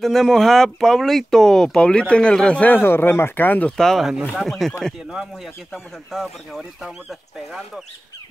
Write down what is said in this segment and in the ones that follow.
Tenemos a Pablito, Pablito en el receso, remascando estaba. ¿no? Estamos y continuamos y aquí estamos sentados porque ahorita estamos despegando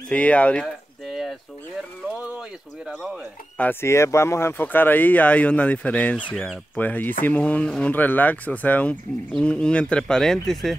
sí, ahorita. de, subir lodo y subir adobe. Así es, vamos a enfocar ahí, hay una diferencia. Pues allí hicimos un, relax, o sea, un, un, entre paréntesis,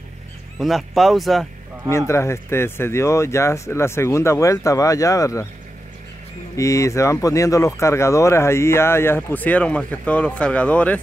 unas pausas, mientras este se dio ya la segunda vuelta, va ya, ¿verdad? Y se van poniendo los cargadores allí ya, ya se pusieron más que todos los cargadores.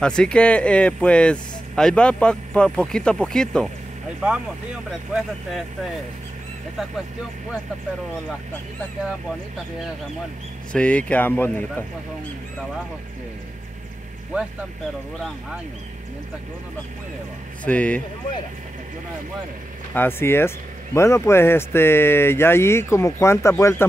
Así que eh, pues ahí va poquito a poquito. Ahí vamos sí hombre cuesta este, este, esta cuestión cuesta pero las casitas quedan bonitas fíjate Samuel. Sí quedan bonitas. pues son trabajos que cuestan pero duran años mientras que uno los cuide va. sí. Que muera, que uno se muere. Así es bueno, pues este, ya allí como cuántas vueltas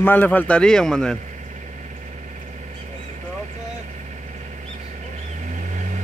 más le faltarían, Manuel. Creo que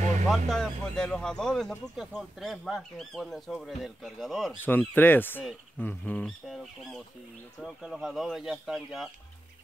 por falta de, pues, de, los adobes, ¿no? porque son tres más que se ponen sobre del cargador. Son tres. Sí. Pero como si yo creo que los adobes ya están ya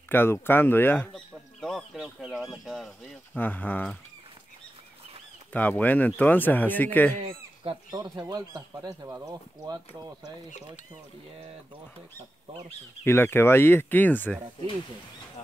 caducando ya. Pues dos creo que le van a quedar arriba. Ajá. Está bueno entonces, así que 14 vueltas parece, va 2, 4, 6, 8, 10, 12, 14. Y la que va allí es 15. Para 15.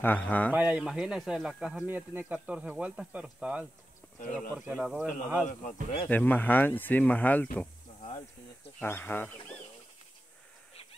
Ajá. Vaya, imagínense, la casa mía tiene 14 vueltas, pero está alta. Pero, porque la 2 es más alto. Es más, sí, más alto. Más alto, Ajá.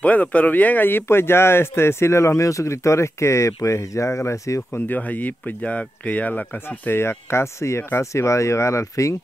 Bueno, pero bien allí pues ya este decirle a los amigos suscriptores que pues ya agradecidos con Dios allí pues ya que ya la casita ya casi ya casi va a llegar al fin.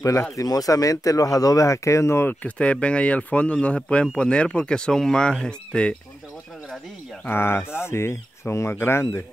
Pues lastimosamente los adobes aquellos no, que ustedes ven ahí al fondo no se pueden poner porque son más este son de otra gradilla ah sí son más grandes.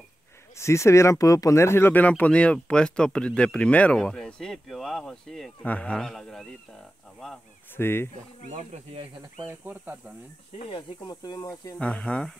Si se hubieran podido poner si lo hubieran ponido puesto de primero al principio abajo sí en que Ajá. la gradita abajo. Sí. No pero si se les puede cortar también. Sí así como estuvimos haciendo. Ajá.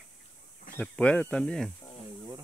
se puede también. Seguro.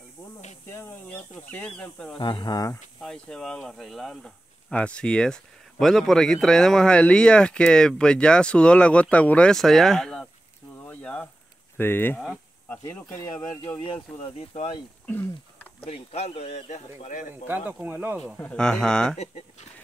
Algunos se quiebran y otros sirven pero así Ajá. ahí se van arreglando Así es. Bueno, por aquí traemos a Elías que pues ya sudó la gota gruesa ya. Ya la sudó ya. Sí. así lo quería ver yo bien sudadito ahí. brincando de, esas paredes. Brincando con el lodo. Ajá.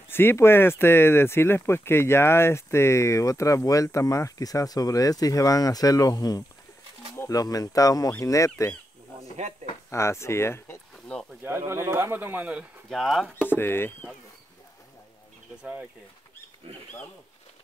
Sí, pues este decirles pues que ya este otra vuelta más quizás sobre eso y se van a hacer los los mentados mojinetes. Los mojinetes. Así es. No. Pues ya algo le llevamos, don Manuel. Ya. Sí sabe que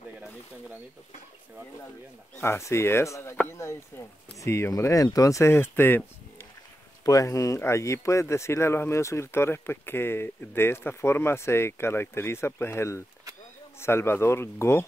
de granito en granito se va construyendo. Así es. Sí, hombre, entonces este pues allí puedes decirle a los amigos suscriptores pues que de esta forma se caracteriza pues el Salvador Go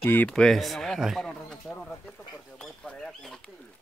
y pues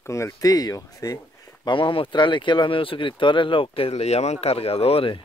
con el tillo, sí. Vamos a mostrarle aquí a los amigos suscriptores lo que le llaman cargadores.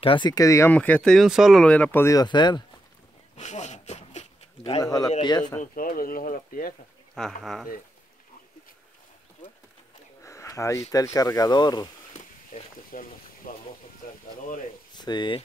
Casi que digamos que este de un solo lo hubiera podido hacer. De una sola pieza. De un solo, de una sola pieza. Ajá. Sí. Ahí está el cargador. Estos son los famosos cargadores. Sí.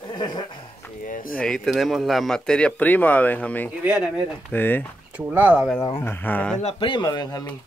Así es. Ahí tenemos la materia prima, Benjamín. Y viene, mire. Sí. Chulada, ¿verdad? Ajá. es la prima, Benjamín.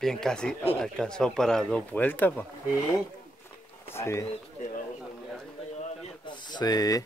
Bien, casi alcanzó para dos vueltas, pa. Sí. Sí. Sí.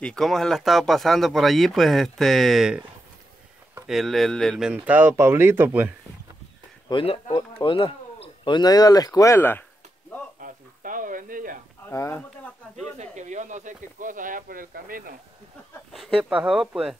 ¿Y cómo se la estaba pasando por allí, pues, este, el, el, el mentado Pablito, pues? Hoy no, hoy, no, hoy no ha ido a la escuela. No. Asustado venía. Ah. Dice que vio no sé qué cosa allá por el camino. ¿Qué pasó, pues?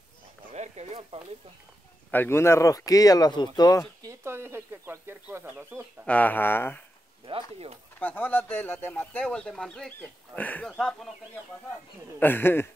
¿Alguna rosquilla lo asustó? chiquito dice que cualquier cosa lo asusta. Ajá. ¿Verdad, tío? Pasó las de, las de Mateo, el de Manrique. Yo el sapo no quería pasar.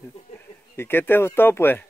¿Y qué te asustó, pues?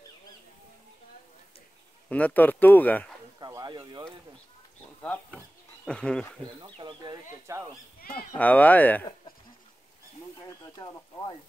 Una tortuga. Un caballo vio, dice. Un sapo. Pero nunca los había visto echados. Ah, vaya. nunca he visto echados los caballos.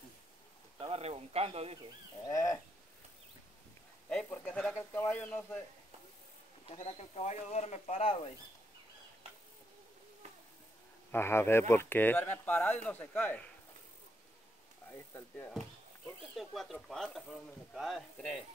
Estaba reboncando, dice. Eh. Ey, ¿por qué será que el caballo no se... ¿Por qué será que el caballo duerme parado ahí? Ajá, ve por qué. Duerme parado y no se cae. Ahí está el pie. ¿Por qué tiene cuatro patas, pero no se cae? Tres.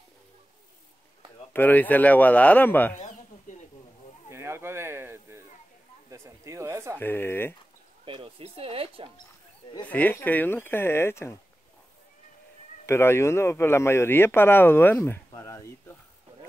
Pero si se le aguadaran, va. Tiene algo de, de, de sentido esa. Sí. Pero sí se echan. Sí, es que hay unos que se echan. Pero hay uno, pero la mayoría parado duerme. Paradito.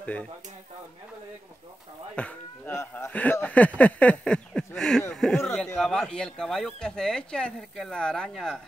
Sí. Cuando alguien está durmiendo le dice como que dos caballos. Ajá. y, el caballo, y el caballo que se echa es el que la araña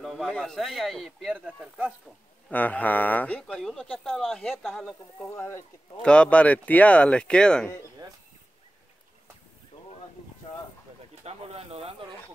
lo babasea y pierde hasta el casco. Ajá. Sí, hay unos que hasta las jetas como con una vez que todo. Todas vareteadas les quedan. Pues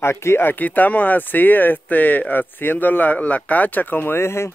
aquí. Aquí, estamos así, este, haciendo la, la cacha, como dicen.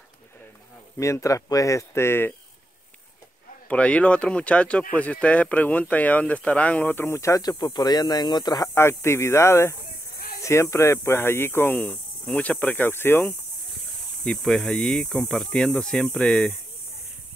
Mientras pues este, por ahí los otros muchachos, pues si ustedes se preguntan ¿y a dónde estarán los otros muchachos? Pues por ahí andan en otras actividades. Siempre pues allí con mucha precaución. Y pues allí compartiendo siempre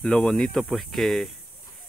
lo bonito pues que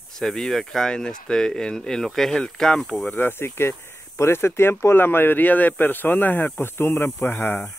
se vive acá en este, en, en lo que es el campo, ¿verdad? Así que por este tiempo la mayoría de personas acostumbran pues a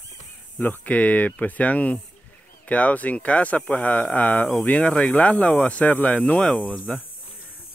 los que pues se han quedado sin casa pues a, a- o bien arreglarla o hacerla de nuevo, ¿verdad?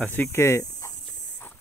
Así que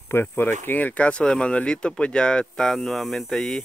pues por aquí en el caso de Manuelito pues ya está nuevamente allí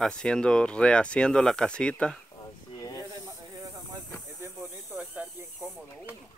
haciendo, rehaciendo la casita. Así Es, es. bien bonito estar bien cómodo uno.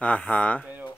Ajá, Pero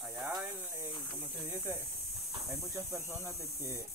allá en, en- como se dice, hay muchas personas de que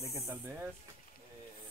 de que tal vez eh,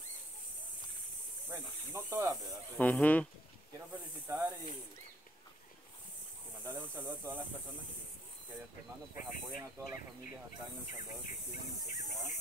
bueno, no todas, ¿verdad? Pero ujú, quiero felicitar y, y mandarle un saludo a todas las personas que, que de antemano pues apoyan a todas las familias acá en El Salvador que tienen necesidad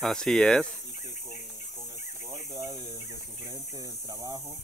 así es, y que con, con el sudor ¿verdad? De, de su frente, del trabajo,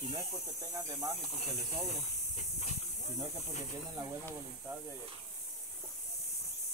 y no es porque tengan de más ni porque les sobre, sino que porque tienen la buena voluntad de,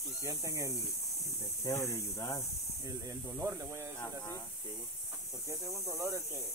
y sienten el, Deseo de ayudar. el, el dolor, le voy a decir Ajá, así, sí. porque ese es un dolor el que,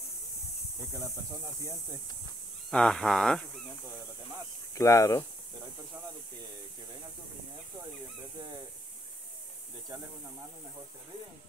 el que la persona siente ajá, el sufrimiento de los demás. claro, Pero hay personas de que, que ven el sufrimiento y en vez de, de echarles una mano, mejor se ríen.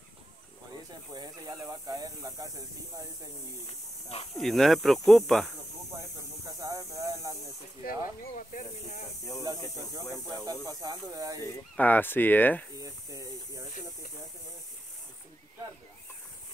O dicen, pues ese ya le va a caer en la casa encima, dicen, y y no se preocupa, se preocupa, eh, pero nunca saben, ¿verdad? En la necesidad, Situación la que se situación que encuentra puede estar uno. pasando, ¿verdad? Y, Sí. así es, y, este, y a veces lo que se hace es, es criticar, ¿verdad?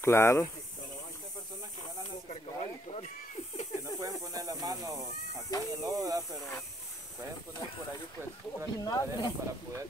claro, Pero hay muchas personas que ven la necesidad, que no pueden poner la mano acá en el lodo, ¿verdad? Pero pueden poner por ahí, pues, un granito de arena para poder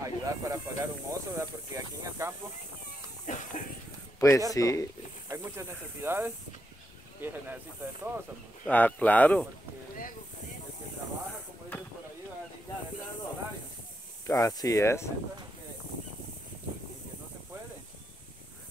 ayudar para pagar un oso, ¿verdad? Porque aquí en el campo pues sí, hay muchas necesidades y se necesita de todos, ah, claro, Porque el que trabaja, como dicen por ahí, así es, no se puede.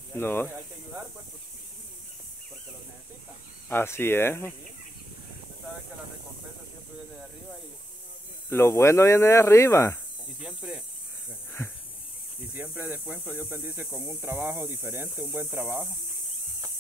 Y hay, No. que, hay que ayudar, porque los necesitan. así es, ¿sí? Usted sabe que la recompensa siempre viene de arriba y, lo bueno viene de arriba, y siempre... Y siempre después pues, Dios bendice con un trabajo diferente, un buen trabajo.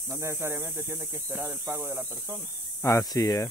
No necesariamente tiene que esperar el pago de la persona. así es.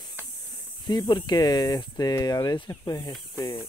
Sí, porque este, a veces pues este,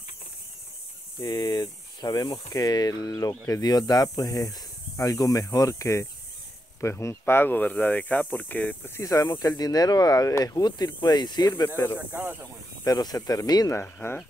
eh, sabemos que lo que Dios da pues es algo mejor que pues un pago, ¿verdad? De acá, porque pues sí sabemos que el dinero ah, es útil pues y sirve, pero, se acaba, pero se termina.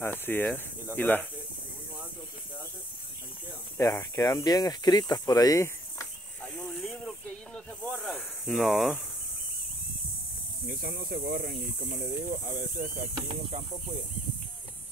Así es. Y las eh, quedan bien escritas por ahí. Hay un libro que ahí no se borra. No, Eso no se borran y como le digo, a veces aquí en el campo pues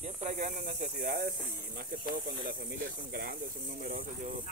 siempre hay grandes necesidades y más que todo cuando las familias son grandes, son numerosas, yo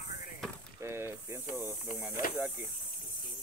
eh, pienso, don Manuel, ¿verdad? que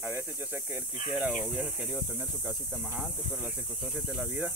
a veces yo sé que él quisiera o hubiese querido tener su casita más antes, pero las circunstancias de la vida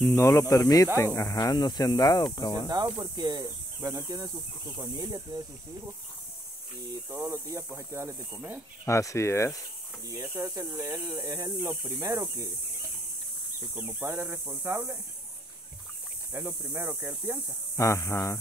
no lo No permiten, ajá, no se han dado, no se han dado porque, bueno, él tiene su, su familia, tiene sus hijos y todos los días pues hay que darles de comer. Así es. Y eso es, el, el- es el- lo primero que, que como padre responsable, es lo primero que él piensa. Ajá,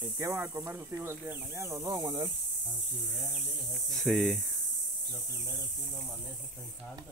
¿En qué van a comer sus hijos el día de mañana o no, Manuel? Así es, amigo, sí. es lo primero que uno amanece pensando.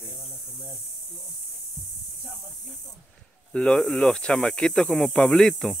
¿Qué van a comer? Lo- los chamaquitos como Pablito.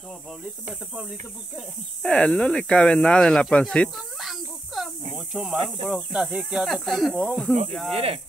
Como Pablito, pero este Pablito, ¿por qué? A él no le cabe nada en la pancita. Mango mucho mango, pero está así que hace tripón. No, y mire, Eh.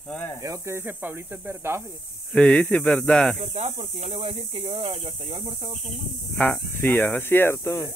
eso que dice Pablito es verdad. Sí, sí, es verdad. Es verdad, porque yo le voy a decir que yo, yo hasta yo he almorzado con mango. Ah, sí, eso es cierto.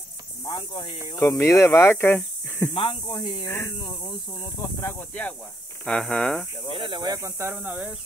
Mangos y, un- Comí de vaca. mangos y un, un- unos dos tragos de agua. Ajá. Mire, le voy a contar una vez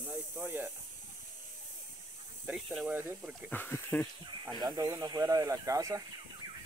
una historia triste, le voy a decir, porque andando uno fuera de la casa,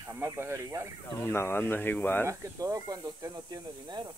jamás va a ser igual. No, no es igual. Más que todo cuando usted no tiene dinero.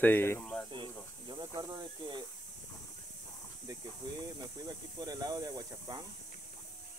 Sí. Yo me acuerdo de que, de que fui, me fui aquí por el lado de Aguachapán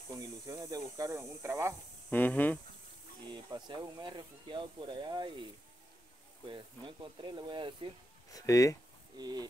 con ilusiones de buscar un trabajo. Ujú. Y pasé un mes refugiado por allá y pues no encontré, le voy a decir. Sí. y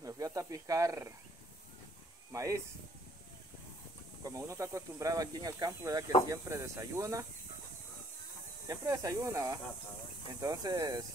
me fui a tapicar maíz. Como uno está acostumbrado aquí en el campo, ¿verdad? Que siempre desayuna. Siempre desayuna, ¿va? Entonces,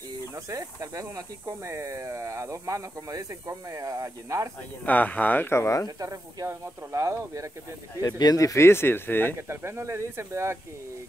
y no sé, tal vez uno aquí come a dos manos, como dicen, come a llenarse. Ajá, Usted cabal. está refugiado en otro lado, viera que es bien difícil. Es bien difícil, sí. Aunque tal vez no le dicen, ¿verdad? Que,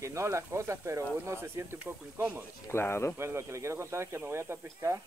que no las cosas, pero uno se siente un poco incómodo. Claro. Bueno, lo que le quiero contar es que me voy a tapiscar.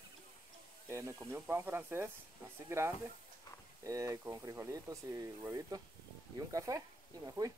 Eh, me comí un pan francés, así grande, eh, con frijolitos y huevitos, y un café, y me fui.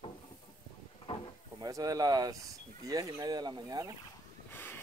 Como eso de las 10 y media de la mañana,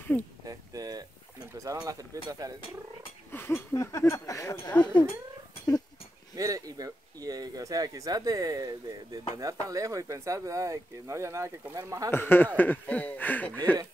este, me empezaron las tripitas a hacer... Mire, y, me- y, eh, o sea, quizás de, de, de andar tan lejos y pensar, ¿verdad?, de que no había nada que comer más antes, ¿verdad? Eh, Pues mire,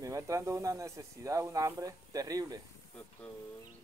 me va entrando una necesidad, un hambre terrible.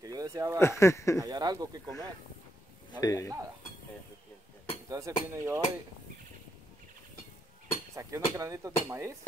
Que yo deseaba hallar algo que comer. No había Sí. nada. Entonces vine yo y saqué unos granitos de maíz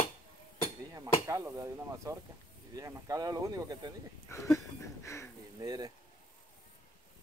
y dije mascarlo de una mazorca. Y dije mascarlo era lo único que tenía. Y mire,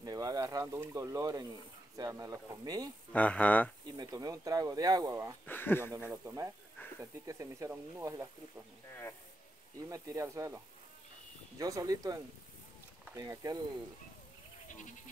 me va agarrando un dolor en, o sea, me lo comí Ajá. y me tomé un trago de agua, ¿va? Y donde me lo tomé, sentí que se me hicieron nudos las tripas, ¿no? Y me tiré al suelo. Yo solito en, en aquel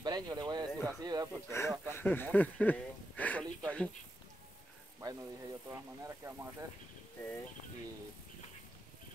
breño, le voy a decir así, ¿verdad? Porque había bastante humor. Yo solito allí. Bueno, dije yo, de todas maneras, ¿qué vamos a hacer? eh, Y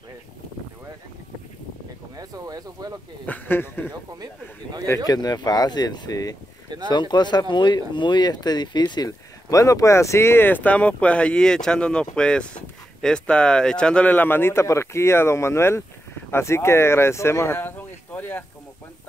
pues, te voy a decir que, que con eso, eso fue lo que, lo, que yo comí, porque no había Es de que no es fácil, sí. Que Son que cosas muy, fruta. muy este, difícil. Bueno, pues así estamos pues allí echándonos pues esta, echándole la manita por aquí a don Manuel. Así que ah, agradecemos a... Son historias,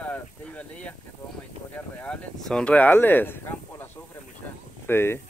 que son historias reales. Son reales. En el campo la sufre muchachos. Sí.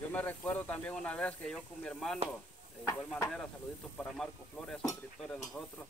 Yo me recuerdo también una vez que yo con mi hermano, de igual manera, saluditos para Marco Flores, suscriptores de nosotros,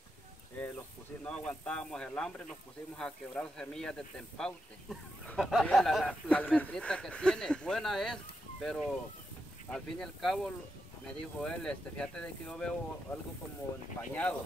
eh, los pusi- no aguantábamos el hambre, los pusimos a quebrar semillas de tempaute. Sí, la, la- la almendrita que tiene, buena es, pero al fin y al cabo me dijo él, este, fíjate de que yo veo algo como empañado.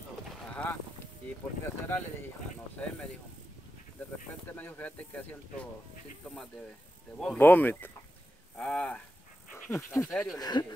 Ajá. ¿Y por qué será? Le dije, "Ah, no sé, me dijo. De repente me dijo, fíjate que siento síntomas de, de vómito. Vómito. Ah, en serio le dije.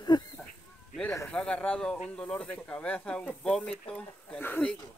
Mire, nos ha agarrado un dolor de cabeza, un vómito, que le digo.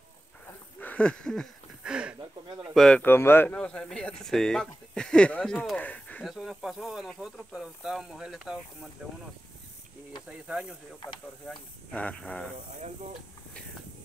Pues comer. Sí. Pero eso, eso nos pasó a nosotros, pero estábamos, él estaba como entre unos 16 años y yo 14 años. Ajá. Pero hay algo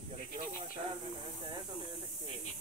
que le quiero comentar a eso, que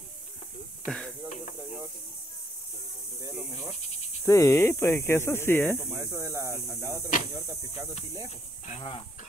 Sí, pues que eso sí, ¿eh? Como eso de la, andaba otro señor tapicando así lejos.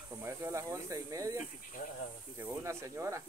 Como eso de las once y media, llegó una señora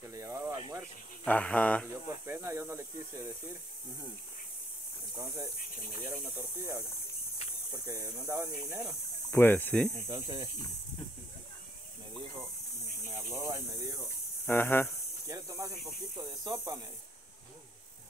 que le llevaba almuerzo. Ajá. Y yo por pena yo no le quise decir. Entonces que me diera una tortilla, porque no andaba ni dinero. Pues sí. Entonces me dijo, me habló y me dijo, Ajá. ¿quiere tomarse un poquito de sopa? Me dijo.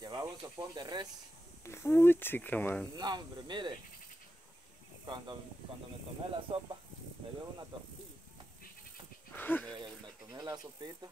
Llevaba un sopón de res. Uy, chica, man. No, hombre, mire, cuando, cuando me tomé la sopa, me dio una tortilla. Me, me tomé la sopita.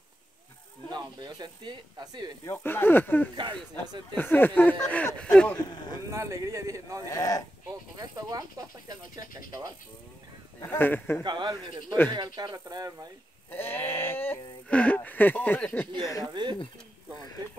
No, hombre, yo sentí así, ¿ve? Vio claro. Cállese, yo sentí así, me- una alegría. Dije, no, dije, oh, con esto aguanto hasta que anochezca, cabal. Cabal, mire, no llega el carro a traerme ahí. Eh, qué desgracia. Y era, ¿vi?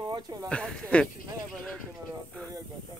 Como tipo 8 de la noche, 8 y media, pero que me levanté y el cacao.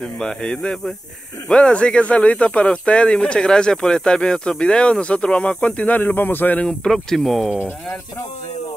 Imagínese, pues. Bueno, así que saluditos para usted y muchas gracias por estar viendo estos videos. Nosotros vamos a continuar y los vamos a ver en un próximo. En el próximo.